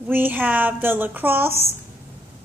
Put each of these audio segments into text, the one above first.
we have the La Crosse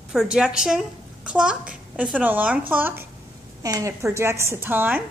projection clock. It's an alarm clock and it projects the time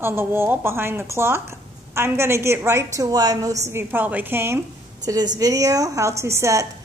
on the wall behind the clock. I'm going to get right to why most of you probably came to this video, how to set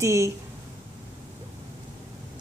the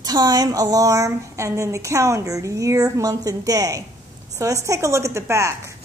time, alarm, and then the calendar, the year, month, and day. So let's take a look at the back.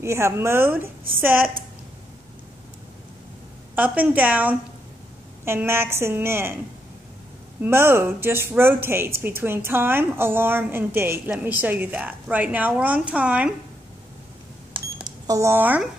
You have mode, set, up and down, and max and min. Mode just rotates between time, alarm, and date. Let me show you that. Right now we're on time. Alarm.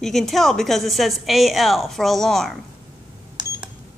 You can tell because it says AL for alarm.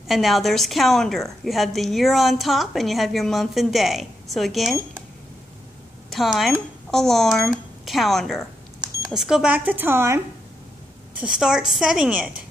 And now there's calendar. You have the year on top and you have your month and day. So again, time, alarm, calendar. Let's go back to time to start setting it.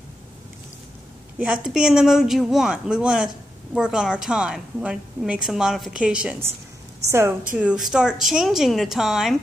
You have to be in the mode you want. We want to work on our time. We want to make some modifications. So to start changing the time,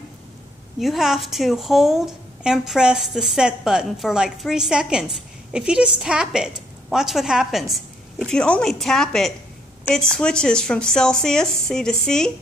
you have to hold and press the set button for like three seconds. If you just tap it, watch what happens. If you only tap it, it switches from Celsius, C to C,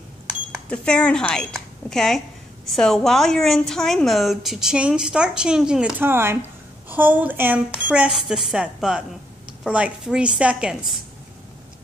to Fahrenheit, okay? So while you're in time mode, to change, start changing the time, hold and press the set button for like three seconds.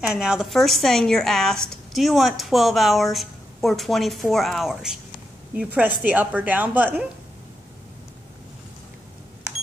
And now the first thing you're asked, do you want 12 hours or 24 hours? You press the up or down button,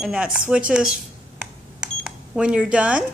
and that switches when you're done.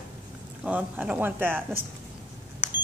Well, I don't want that. Let's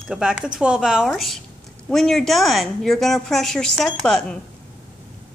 go back to 12 hours. When you're done, you're going to press your set button.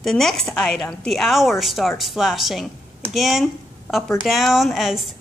The next item, the hour starts flashing. Again, up or down as,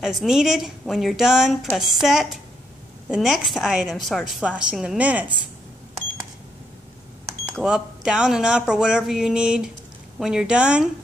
as needed. When you're done, press set the next item starts flashing the minutes. Go up, down, and up, or whatever you need. When you're done,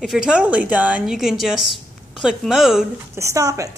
if you're totally done, you can just click mode to stop it.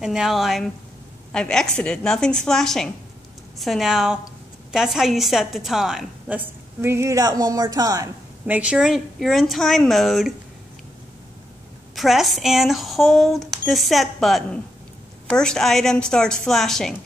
And now I'm I've exited. Nothing's flashing. So now that's how you set the time. Let's review that one more time. Make sure you're in time mode Press and hold the set button. First item starts flashing.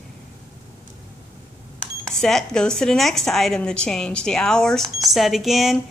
Set goes to the next item to change. The hours, set again,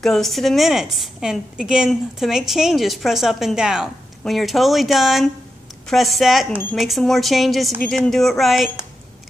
goes to the minutes. And again, to make changes, press up and down. When you're totally done, press set and make some more changes if you didn't do it right.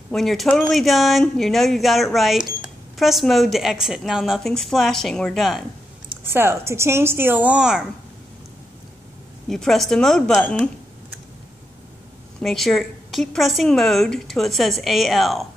When you're totally done, you know you got it right, press mode to exit. Now nothing's flashing, we're done. So, to change the alarm, you press the mode button. Make sure, keep pressing mode till it says AL.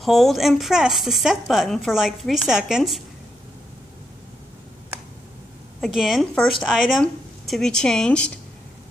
Hold and press the set button for like three seconds. Again, first item to be changed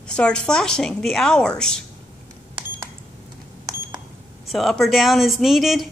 starts flashing, the hours. So up or down is needed.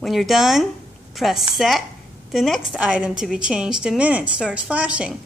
When you're done, press set. The next item to be changed in minutes starts flashing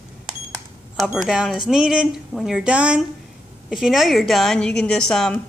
up or down as needed. When you're done, if you know you're done, you can just um,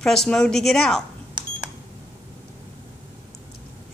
press mode to get out.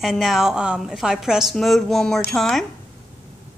And now um, if I press mode one more time,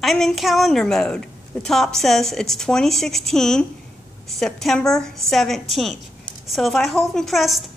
I'm in calendar mode. The top says it's 2016, September 17th. So if I hold and press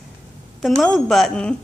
the mode button,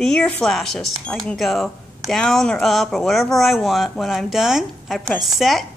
the year flashes. I can go down or up or whatever I want. When I'm done, I press set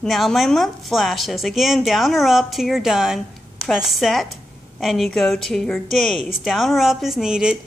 now my month flashes. Again, down or up till you're done. Press set and you go to your days. Down or up is needed.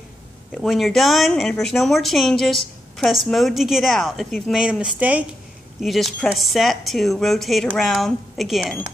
When you're done and if there's no more changes, press mode to get out. If you've made a mistake, you just press set to rotate around again.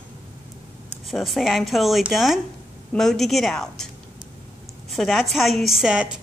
So say I'm totally done, mode to get out. So that's how you set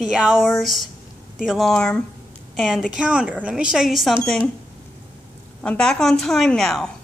the hours, the alarm, and the calendar. Let me show you something I'm back on time now.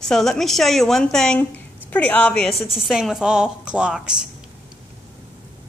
So let me show you one thing. It's pretty obvious. It's the same with all clocks.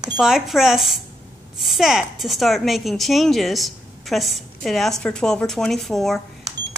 If I press set to start making changes, press it asks for 12 or 24.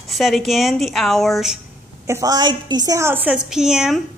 Set again the hours. If I, you see how it says PM?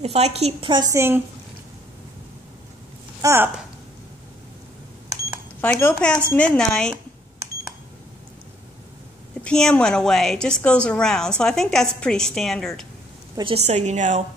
If I keep pressing up, if I go past midnight, the PM went away. It just goes around. So I think that's pretty standard. But just so you know,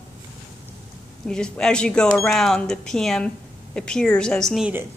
you just as you go around, the PM appears as needed.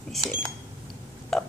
Let me see. Oh.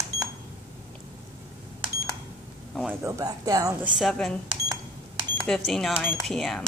I want to go back down to 7:59 p.m.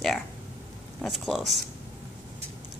There. That's close.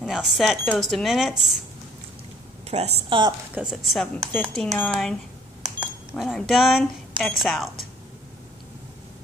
And now set goes to minutes. Press up because it's 7.59. When I'm done, X out.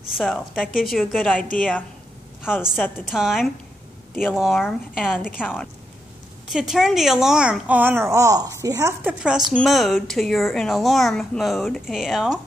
So that gives you a good idea how to set the time, the alarm, and the calendar. To turn the alarm on or off, you have to press mode till you're in alarm mode, AL.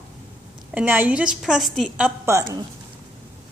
And now you just press the up button.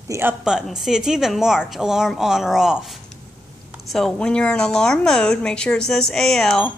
The up button. See, it's even marked alarm on or off. So when you're in alarm mode, make sure it says AL.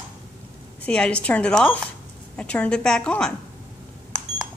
See, I just turned it off. I turned it back on.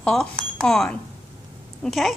Off, on. Okay?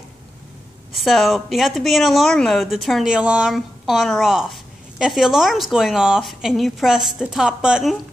So you have to be in alarm mode to turn the alarm on or off. If the alarm's going off and you press the top button,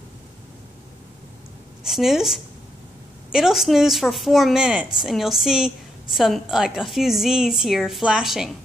snooze, it'll snooze for four minutes and you'll see some like a few Z's here flashing.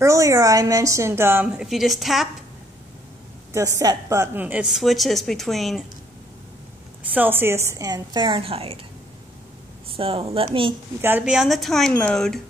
Earlier I mentioned um, if you just tap the set button, it switches between Celsius and Fahrenheit. So let me, you got to be on the time mode.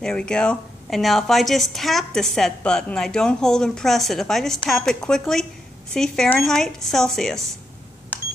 There we go. And now if I just tap the set button, I don't hold and press it. If I just tap it quickly, see Fahrenheit, Celsius.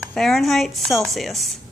Fahrenheit, Celsius.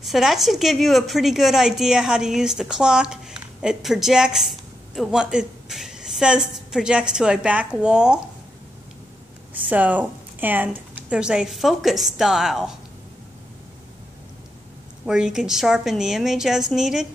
So that should give you a pretty good idea how to use the clock. It projects, it says projects to a back wall. So, and there's a focus dial where you can sharpen the image as needed.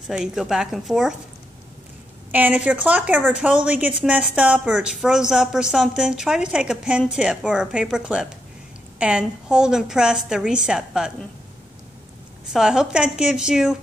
So you go back and forth. And if your clock ever totally gets messed up or it's froze up or something, try to take a pen tip or a paper clip and hold and press the reset button. So I hope that gives you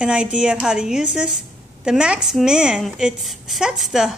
an idea of how to use this. The max min, it sets the,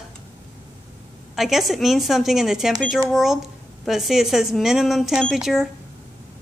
I guess it means something in the temperature world, but see it says minimum temperature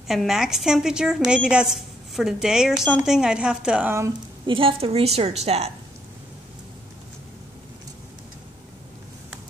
and max temperature. Maybe that's for the day or something. I'd have to, um, you'd have to research that.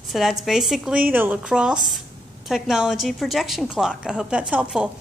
So that's basically the La Crosse technology projection clock. I hope that's helpful.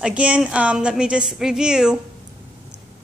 Again, um, let me just review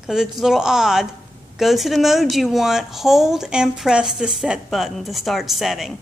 because it's a little odd. Go to the mode you want, hold and press the set button to start setting.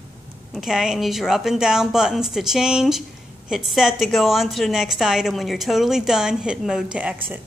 Okay, and use your up and down buttons to change. Hit set to go on to the next item. When you're totally done, hit mode to exit.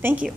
Thank you.